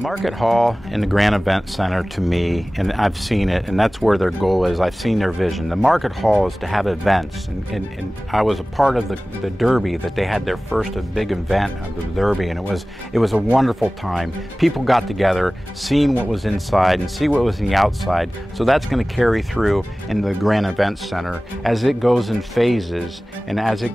the Market Hall and the Grand Event Center to me, and I've seen it, and that's where their goal is. I've seen their vision. The Market Hall is to have events, and, and, and I was a part of the, the Derby that they had their first big event of the Derby, and it was it was a wonderful time. People got together, seeing what was inside and see what was in the outside. So that's going to carry through in the Grand Event Center as it goes in phases, and as it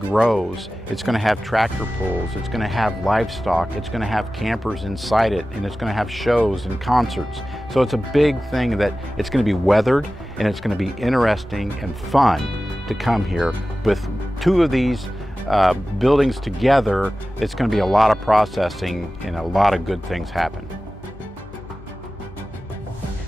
grows, it's going to have tractor pulls, it's going to have livestock, it's going to have campers inside it, and it's going to have shows and concerts. So it's a big thing that it's going to be weathered and it's going to be interesting and fun to come here. With two of these uh, buildings together, it's going to be a lot of processing and a lot of good things happen.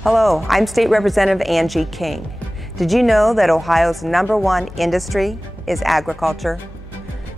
Hello, I'm State Representative Angie King. Did you know that Ohio's number one industry is agriculture?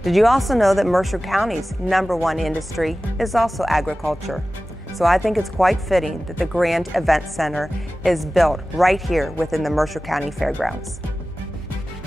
Did you also know that Mercer County's number one industry is also agriculture? So I think it's quite fitting that the Grand Event Center is built right here within the Mercer County Fairgrounds.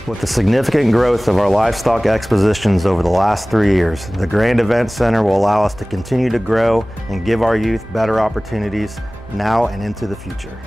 With the significant growth of our livestock expositions over the last three years, the Grand Event Center will allow us to continue to grow and give our youth better opportunities now and into the future.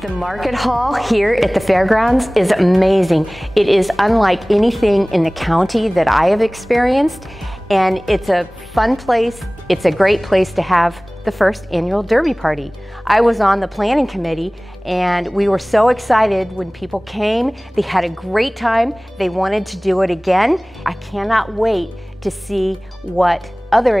The market hall here at the fairgrounds is amazing. It is unlike anything in the county that I have experienced and it's a fun place. It's a great place to have the first annual Derby party. I was on the planning committee and we were so excited when people came. They had a great time. They wanted to do it again. I cannot wait to see what other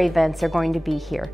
events are going to be here.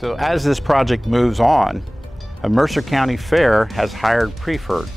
So as this project moves on, a Mercer County Fair has hired Prefert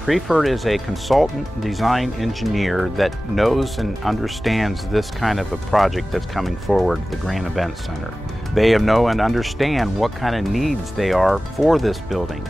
Prefert is a consultant design engineer that knows and understands this kind of a project that's coming forward, the Grand Event Center. They know and understand what kind of needs they are for this building.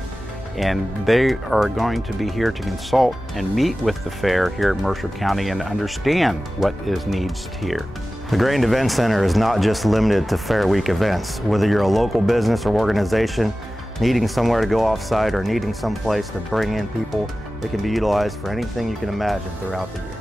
And they are going to be here to consult and meet with the fair here at Mercer County and understand what is needs here. The Grand Event Center is not just limited to Fair Week events. Whether you're a local business or organization, needing somewhere to go off-site or needing some place to bring in people that can be utilized for anything you can imagine throughout the year.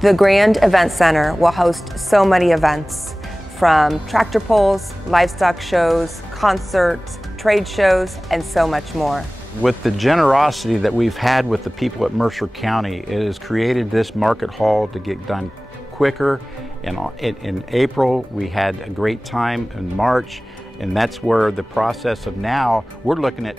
The Grand Event Center will host so many events from tractor pulls, livestock shows, concerts, trade shows, and so much more. With the generosity that we've had with the people at Mercer County, it has created this market hall to get done quicker. In, in, in April, we had a great time in March. And that's where the process of now, we're looking at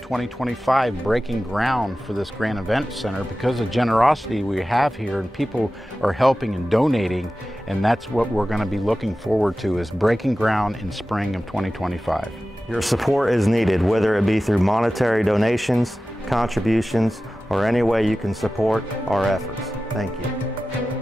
2025 breaking ground for this Grand Event Center because of generosity we have here and people are helping and donating. And that's what we're going to be looking forward to is breaking ground in spring of 2025. Your support is needed, whether it be through monetary donations, contributions, or any way you can support our efforts. Thank you.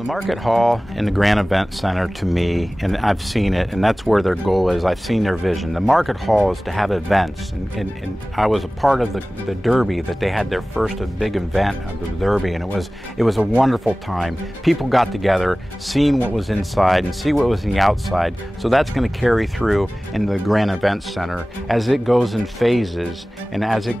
Market Hall and the Grand Event Center to me, and I've seen it, and that's where their goal is. I've seen their vision. The Market Hall is to have events, and, and, and I was a part of the, the Derby that they had their first big event of the Derby, and it was it was a wonderful time. People got together, seeing what was inside and see what was in the outside. So that's going to carry through in the Grand Event Center as it goes in phases, and as it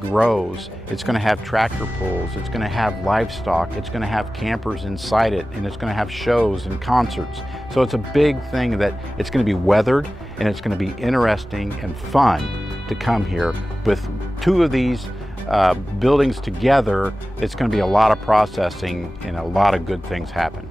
grows, it's going to have tractor pulls, it's going to have livestock, it's going to have campers inside it, and it's going to have shows and concerts. So it's a big thing that it's going to be weathered and it's going to be interesting and fun to come here. With two of these uh, buildings together, it's going to be a lot of processing and a lot of good things happen.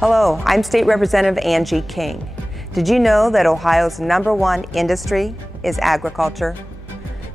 Hello, I'm State Representative Angie King. Did you know that Ohio's number one industry is agriculture?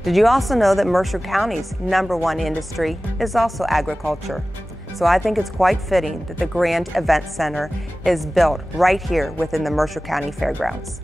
Did you also know that Mercer County's number one industry is also agriculture? So I think it's quite fitting that the Grand Event Center is built right here within the Mercer County Fairgrounds.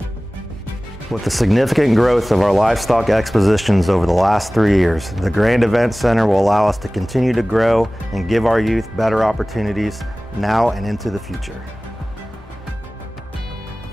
With the significant growth of our livestock expositions over the last three years, the Grand Event Center will allow us to continue to grow and give our youth better opportunities now and into the future.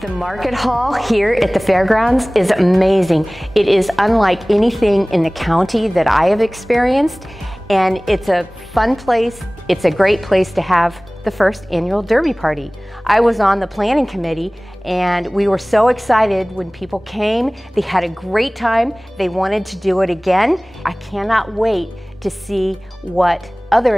The market hall here at the fairgrounds is amazing. It is unlike anything in the county that I have experienced and it's a fun place. It's a great place to have the first annual Derby Party. I was on the planning committee and we were so excited when people came. They had a great time. They wanted to do it again. I cannot wait to see what other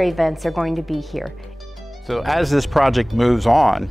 events are going to be here. So as this project moves on,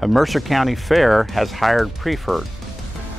a Mercer County Fair has hired Prefert.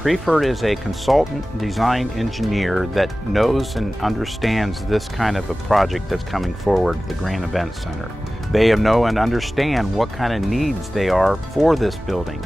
Prefert is a consultant design engineer that knows and understands this kind of a project that's coming forward, the Grand Event Center. They know and understand what kind of needs they are for this building.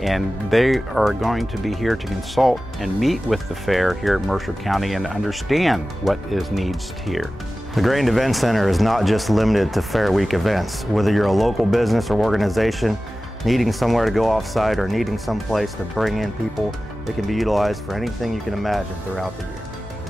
And they are going to be here to consult and meet with the fair here at Mercer County and understand what is needs here. The Grand Event Center is not just limited to Fair Week events. Whether you're a local business or organization needing somewhere to go off-site or needing some place to bring in people, it can be utilized for anything you can imagine throughout the year.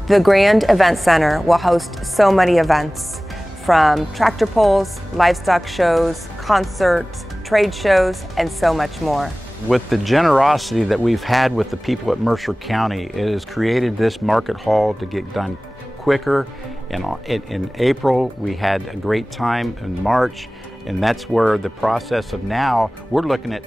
The Grand Event Center will host so many events from tractor pulls, livestock shows, concerts, trade shows, and so much more. With the generosity that we've had with the people at Mercer County, it has created this market hall to get done quicker. In, in April, we had a great time in March, and that's where the process of now, we're looking at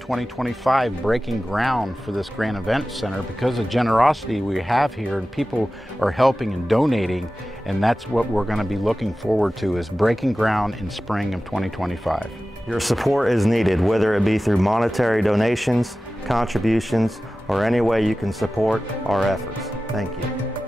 2025 breaking ground for this Grand Event Center because of generosity we have here and people are helping and donating, and that's what we're gonna be looking forward to is breaking ground in spring of 2025. Your support is needed, whether it be through monetary donations, contributions, or any way you can support our efforts. Thank you.